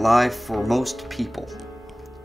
life for most people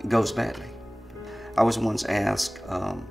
goes badly. I was once asked, um,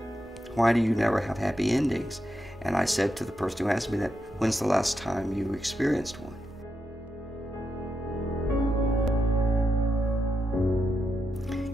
why do you never have happy endings? And I said to the person who asked me that, when's the last time you experienced one?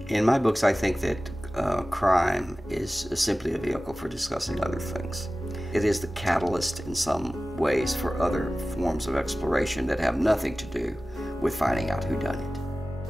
In my books, I think that uh, crime is simply a vehicle for discussing other things. It is the catalyst in some ways for other forms of exploration that have nothing to do with finding out who done it.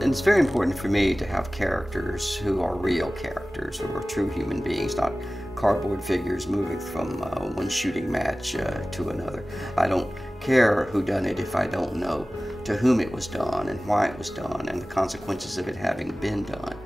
And it's very important for me to have characters who are real characters, who are true human beings, not cardboard figures moving from uh, one shooting match uh, to another. I don't care who done it if I don't know to whom it was done and why it was done and the consequences of it having been done.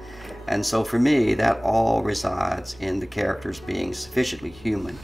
And so for me, that all resides in the characters being sufficiently human.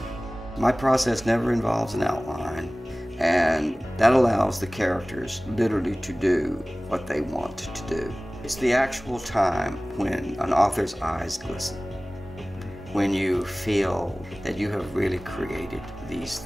My process never involves an outline, that allows the characters literally to do what they want to do. It's the actual time when an author's eyes glisten, when you feel that you have really created these,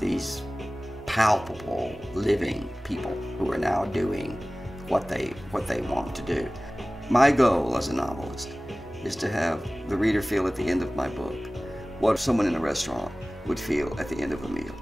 these palpable, living people who are now doing what they, what they want to do. My goal as a novelist is to have the reader feel at the end of my book what someone in a restaurant would feel at the end of a meal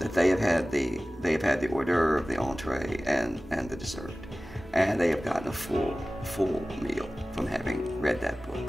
that they have had the they have had the hors d'oeuvre, the entree, and and the dessert, and they have gotten a full full meal from having read that book.